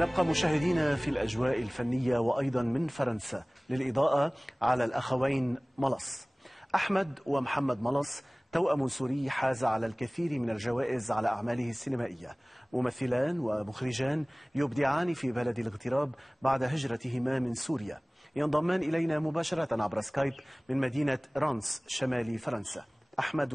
نبقى مشاهدين في الأجواء الفنية وأيضا من فرنسا للإضاءة على الأخوين ملص. أحمد ومحمد ملص توأم سوري حاز على الكثير من الجوائز على أعماله السينمائية. ممثلان ومخرجان يبدعان في بلد الاغتراب بعد هجرتهما من سوريا. ينضمان إلينا مباشرة عبر سكايب من مدينة رانس شمال فرنسا. أحمد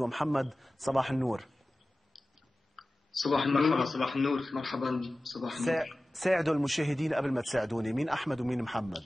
ومحمد صباح النور. صباح النور صباح النور مرحبا صباح النور. ساعدوا المشاهدين قبل ما تساعدوني. مين أحمد ومين محمد؟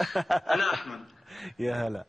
أنا أحمد. يا هلا.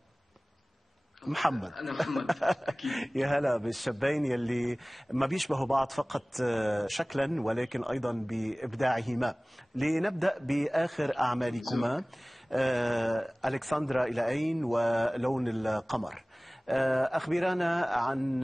محمد. أنا محمد. يا هلا بالشابين يلي ما بيشبهوا بعض فقط آه، شكلا ولكن أيضا بإبداعهما. لنبدأ بآخر أعمالكما. آه، ألكسندرا إلى أين ولون القمر؟ آه، أخبرانا عن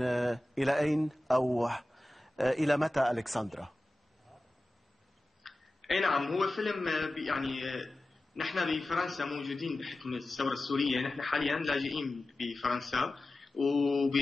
إلى أين أو إلى متى ألكسندرا؟ اي نعم هو فيلم يعني نحن بفرنسا موجودين بحكم الثورة السورية. نحن حاليا لاجئين بفرنسا. وب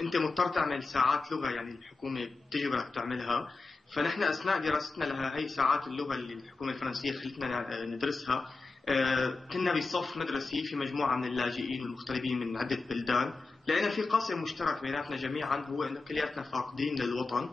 أنت مضطر تعمل ساعات لغة يعني الحكومة بتجبرك تعملها. فنحن أثناء دراستنا لها هي ساعات اللغة اللي الحكومة الفرنسية خلتنا ندرسها. آه، كنا بصف مدرسي في مجموعة من اللاجئين والمغتربين من عدة بلدان. لقينا في قاسم مشترك بيناتنا جميعا هو إنه كلياتنا فاقدين للوطن.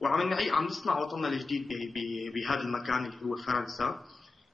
وعم نعي عم نصنع وطننا الجديد بهذا المكان اللي هو فرنسا.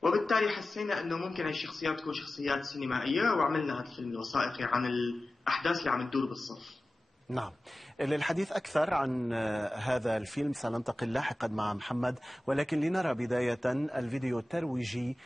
وبالتالي حسينا إنه ممكن هاي الشخصيات تكون شخصيات سينمائية وعملنا هذا الفيلم الوثائقي عن الأحداث اللي عم تدور بالصف. نعم. للحديث أكثر عن هذا الفيلم سننتقل لاحقا مع محمد ولكن لنرى بداية الفيديو الترويجي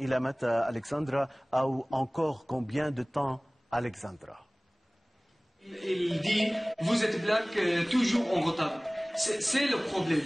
إلى متى ألكسندرا أو encore combien de temps ألكسندرا. Il dit, vous êtes black toujours en retard. C'est le problème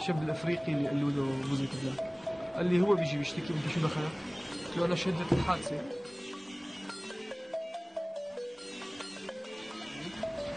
الشاب الأفريقي اللي قالوا له vous êtes black قال لي هو بيجي بيشتكي انت شو دخلك؟ قلت له أنا شهدت الحادثة.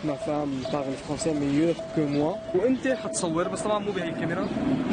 Ma femme parle français meilleur que moi. وأنت حتصور بس طبعا مو بهي الكاميرا.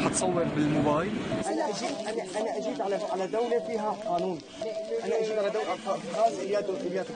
حتصور بالموبايل. أنا اجيت أنا أنا أجيت على على دولة فيها قانون. أنا أجيت على دوله خاص اليات اليات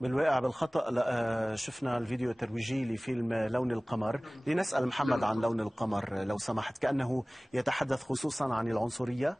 بالواقع بالخطأ آه، شفنا الفيديو الترويجي لفيلم لون القمر. لنسأل محمد عن لون القمر لو سمحت. كأنه يتحدث خصوصا عن العنصرية.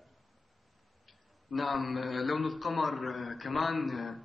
نعم لون القمر آه، كمان آه،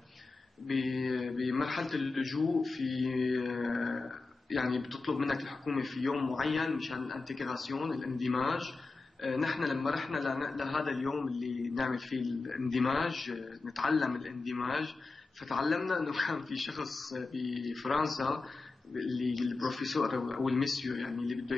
بمرحلة اللجوء في يعني بتطلب منك الحكومة في يوم معين مشان ال intégration الاندماج. نحن لما رحنا لهذا اليوم اللي نعمل فيه الاندماج نتعلم الاندماج فتعلمنا إنه كان في شخص بفرنسا اللي البروفيسور أو الميسيو يعني اللي بده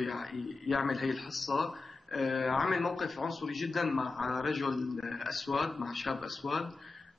يعمل هي الحصة آه، عمل موقف عنصري جدا مع رجل أسود مع شاب أسود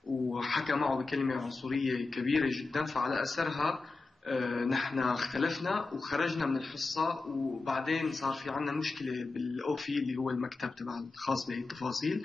وحكى معه بكلمة عنصرية كبيرة جدا فعلى أثرها آه، نحن اختلفنا وخرجنا من الحصة وبعدين صار في عنا مشكلة بالأوفي اللي هو المكتب تبع الخاص بهي التفاصيل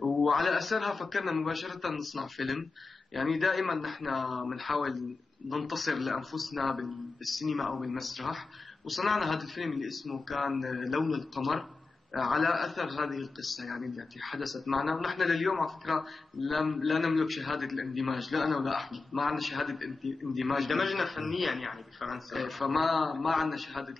وعلى أثرها فكرنا مباشرة نصنع فيلم. يعني دائما نحن بنحاول ننتصر لأنفسنا بالسينما أو بالمسرح. وصنعنا هذا الفيلم اللي اسمه كان لون القمر على أثر هذه القصة. يعني التي حدثت معنا. ونحن لليوم على فكرة لم لا نملك شهادة الاندماج لا أنا ولا أحمد. ما عندنا شهادة اندماج. دمجنا فنيا يعني بفرنسا. إيه، فما ما عندنا شهادة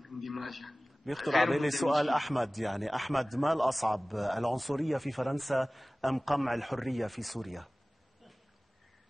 الاندماج يعني. بيخطر على بالي سؤال أحمد. يعني أحمد ما الأصعب العنصرية في فرنسا أم قمع الحرية في سوريا؟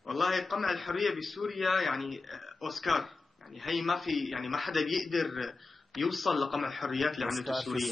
والله قمع الحرية بسوريا يعني آه، أوسكار. يعني هي ما في يعني ما حدا بيقدر يوصل لقمع الحريات اللي عملته سوريا.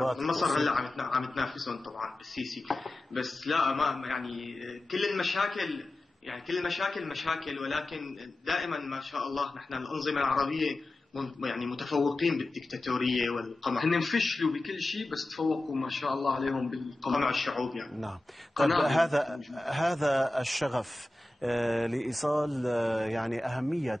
مصر هلأ عم عم تنافسهم طبعا بالسيسي. بس لا ما يعني آه، كل المشاكل يعني كل المشاكل مشاكل ولكن دائما ما شاء الله نحن الأنظمة العربية يعني متفوقين بالدكتاتورية والقمع. هن فشلوا بكل شيء بس تفوقوا ما شاء الله عليهم بالقمع الشعوب يعني. نعم. طيب هذا هذا الشغف آه، لإيصال آه، يعني أهمية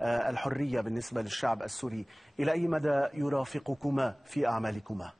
آه، الحرية بالنسبة للشعب السوري إلى أي مدى يرافقكما في أعمالكما؟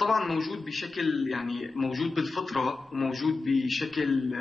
طبعا موجود بشكل يعني موجود بالفطرة وموجود بشكل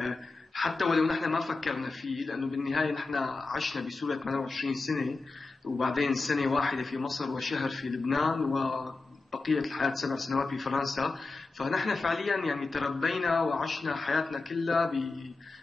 حتى ولو نحن ما فكرنا فيه لأنه بالنهاية نحن عشنا بسوريا 28 سنة وبعدين سنة واحدة في مصر وشهر في لبنان وبقية الحياة سبع سنوات بفرنسا فنحن فعليا يعني تربينا وعشنا حياتنا كلها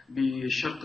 بالشرق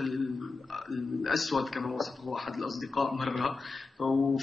ال- الأسود كما وصفه أحد الأصدقاء مرة.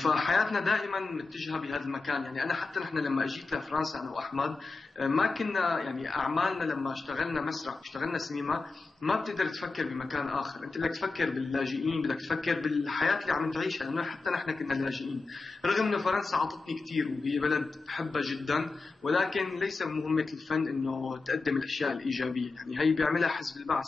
فحياتنا دائما متجهة بهذا المكان. يعني أنا حتى نحن لما أجيت لفرنسا أنا وأحمد ما كنا يعني أعمالنا لما اشتغلنا مسرح واشتغلنا سينما ما بتقدر تفكر بمكان آخر. أنت بدك تفكر باللاجئين بدك تفكر بالحياة اللي عم تعيشها. لأنه حتى نحن كنا لاجئين. رغم إنه فرنسا عطتني كثير وهي بلد بحبها جدا ولكن ليس مهمة الفن إنه تقدم الأشياء الإيجابية. يعني هي بيعملها حزب البعث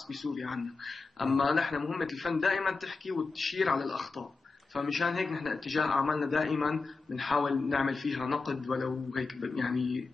بسوريا عنا. أما نحن مهمة الفن دائما تحكي وتشير على الأخطاء. فمشان هيك نحن اتجاه أعمالنا دائما بنحاول نعمل فيها نقد ولو هيك يعني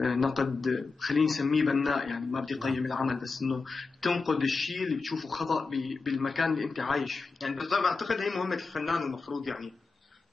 نقد خلينا نسميه بناء. يعني ما بدي أقيم العمل بس إنه تنقد الشيء اللي بتشوفه خطأ بالمكان اللي أنت عايش فيه. يعني بس بعتقد هي مهمة الفنان المفروض يعني.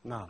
نعم.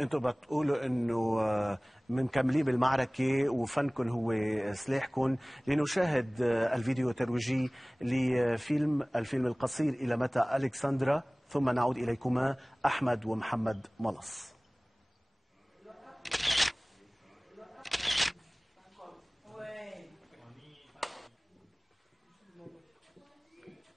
أنتم بتقولوا انه آه، مكملين بالمعركة وفنكم هو سلاحكم لنشاهد آه، الفيديو الترويجي لفيلم الفيلم القصير إلى متى ألكسندرا ثم نعود إليكما أحمد ومحمد ملص.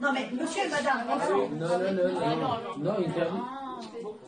Non mais monsieur et madame, bonjour. Non, non, non, non, non, interdit.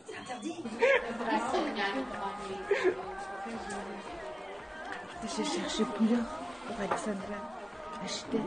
C'est interdit. J'ai cherché plus pour Alexandra. Acheter.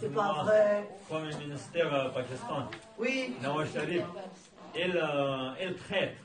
C'est pas vrai. Premier ministère euh, Pakistan, Oui. Nawaz Sharif, il, euh, il traite,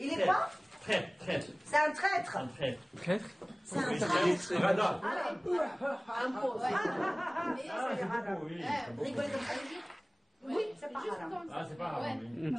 Il est quoi C'est un traître. un traite. Traître C'est un traître. Rada. Oui, Rigolez comme ça. Oui, c'est pas grave. ah, c'est pas oui.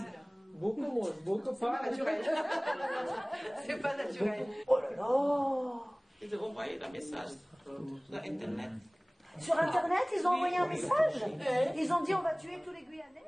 Beaucoup moins, beaucoup pas. C'est pas naturel. Oh là là. Ils ont envoyé un message sur Internet. Sur Internet, ils ont envoyé un message. Ils ont dit on va tuer tous les Guyanais.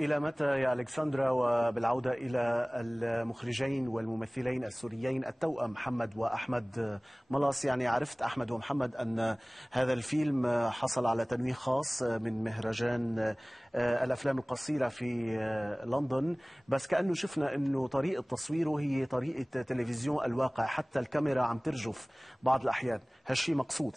إلى متى يا ألكسندرا وبالعودة إلى المخرجين والممثلين السوريين التوأم محمد وأحمد ملاص؟ يعني عرفت أحمد ومحمد أن هذا الفيلم حصل على تنويه خاص من مهرجان الأفلام القصيرة في لندن. بس كأنه شفنا أنه طريقة تصويره هي طريقة تلفزيون الواقع حتى الكاميرا عم ترجف بعض الأحيان. هالشي مقصود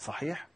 صحيح؟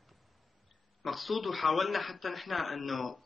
مقصود وحاولنا حتى نحن أنه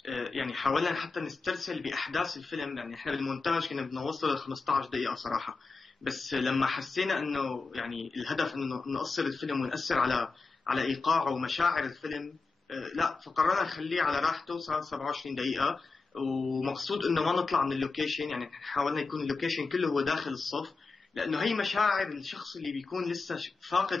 آه، يعني حاولنا حتى نسترسل بأحداث الفيلم يعني إحنا بالمونتاج كنا بدنا نوصل ل 15 دقيقة صراحة بس لما حسينا أنه يعني الهدف أنه نقصر الفيلم ونأثر على على ايقاعه ومشاعر الفيلم آه، لا فقررنا نخليه على راحته صار 27 دقيقة. ومقصود إنه ما نطلع من ال location يعني حاولنا يكون ال location كله هو داخل الصف لأنه هي مشاعر الشخص اللي بيكون لسه فاقد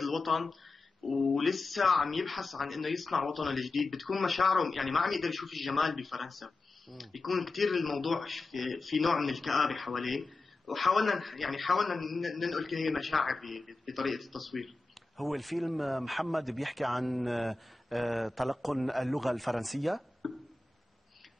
الوطن ولسه عم يبحث عن إنه يصنع وطنه الجديد. بتكون مشاعره يعني ما عم يقدر يشوف الجمال بفرنسا. بيكون كثير الموضوع في, في نوع من الكآبة حواليه. وحاولنا يعني حاولنا ننقل كل هي المشاعر ب- بطريقة التصوير. هو الفيلم محمد بيحكي عن آه، تلقن اللغة الفرنسية؟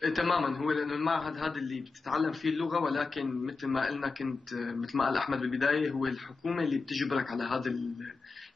إيه، تماما. هو لأنه المعهد هذا اللي بتتعلم فيه اللغة ولكن مثل ما قلنا كنت مثل ما قال أحمد بالبداية هو الحكومة اللي بتجبرك على هذا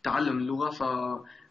تعلم اللغة ف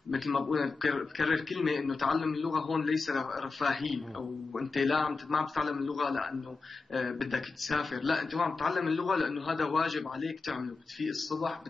مثل ما بقول بكرر كلمة إنه تعلم اللغة هون ليس رفاهية أو أنت لا عم ما عم تتعلم اللغة لأنه آه، بدك تسافر. لا أنت عم تتعلم اللغة لأنه هذا واجب عليك تعمله. بتفيق الصبح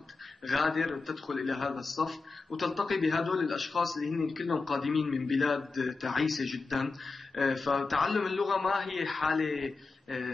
بتغادر بتدخل إلى هذا الصف وتلتقي بهدول الأشخاص اللي هن كلهم قادمين من بلاد تعيسة جدا. آه، فتعلم اللغة ما هي حالة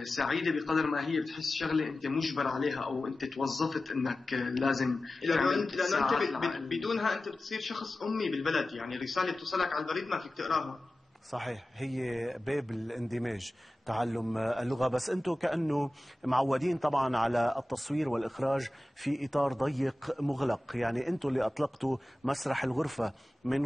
سعيدة بقدر ما هي بتحس شغلة أنت مجبر عليها أو أنت توظفت إنك آه، لازم لأنه انت لأنه بدونها أنت بتصير شخص أمي بالبلد يعني رسالة توصلك على البريد ما فيك تقراها. صحيح هي باب الاندماج تعلم اللغة. بس أنتم كأنه معودين طبعا على التصوير والإخراج في إطار ضيق مغلق. يعني أنتم اللي أطلقتوا مسرح الغرفة من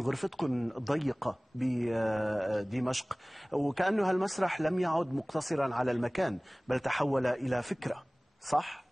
غرفتكم الضيقة بدمشق وكأنه هالمسرح لم يعد مقتصرا على المكان بل تحول إلى فكرة. صح؟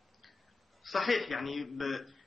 صحيح يعني ب...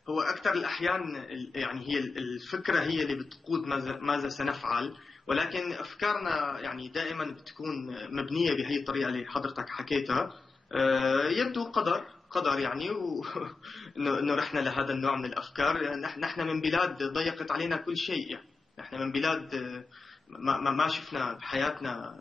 هو أكثر الأحيان ال- يعني هي ال- الفكرة هي اللي بتقود ماذا ماذا سنفعل. ولكن أفكارنا يعني دائما بتكون مبنية بهي الطريقة اللي حضرتك حكيتها. آه، يبدو قدر قدر يعني و... انه رحنا لهذا النوع من الأفكار. نحن من بلاد ضيقت علينا كل شيء. يعني نحن من بلاد آه، ما, ما شفنا بحياتنا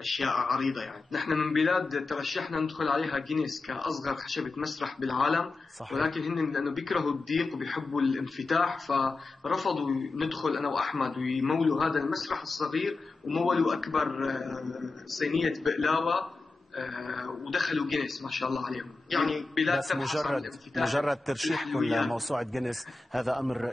أشياء عريضة يعني نحن من بلاد ترشحنا ندخل عليها جينيس كأصغر خشبة مسرح بالعالم صحيح. ولكن هن لأنه بيكرهوا الضيق وبيحبوا الانفتاح فرفضوا ندخل أنا وأحمد ويمولوا هذا المسرح الصغير ومولوا أكبر آه، صينية بقلاوة آه، ودخلوا جينيس ما شاء الله عليهم يعني بلاد بس مجرد مجرد ترشيحكم. لموسوعة جينيس هذا أمر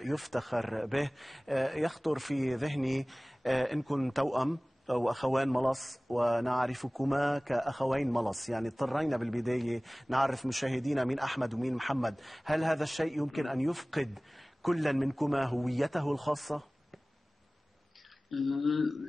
يفتخر به آه، يخطر في ذهني إنكم توأم أو أخوان ملص ونعرفكما كأخوين ملص. يعني اضطرينا بالبداية نعرف مشاهدينا مين أحمد ومين محمد. هل هذا الشيء يمكن أن يفقد كلا منكما هويته الخاصة؟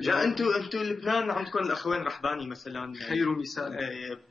لا أنتم أنتم لبنان عندكم الأخوين رحباني مثلا. خير مثال.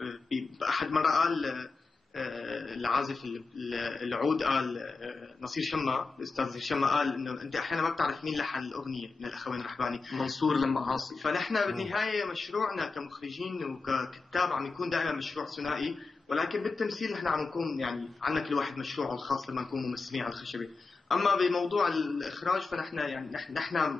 ب- ب- بأحد مره قال العازف ال- ال- العود قال آه، نصير شما الاستاذ شما قال إنه أنت أحيانا ما بتعرف مين لحن الأغنية من الاخوين رحباني منصور لما عاصي فنحن بالنهاية مشروعنا كمخرجين وككتاب عم يكون دائما مشروع ثنائي ولكن بالتمثيل نحن عم نكون يعني عندنا كل واحد مشروعه الخاص لما نكون ممثلين على الخشبة. أما بموضوع الإخراج فنحن يعني نحن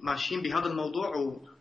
ماشيين بهذا الموضوع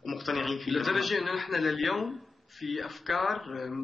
ومقتنعين فيه. لدرجة إنه نحن لليوم في أفكار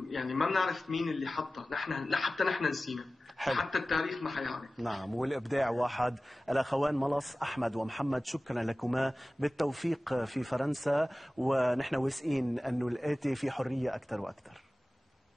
يعني ما بنعرف مين اللي حطها. نحن حتى نحن نسينا. حلو. حتى التاريخ ما حيعرف. نعم والإبداع واحد. الأخوان ملص أحمد ومحمد شكرا لكما. بالتوفيق في فرنسا ونحن واثقين أنه الآتي في حرية أكثر وأكثر.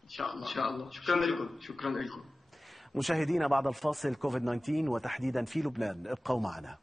إن شاء الله. إن شاء الله. شكرا لكم. شكرا لكم. مشاهدينا بعد الفاصل كوفيد 19 وتحديدا في لبنان. ابقوا معنا.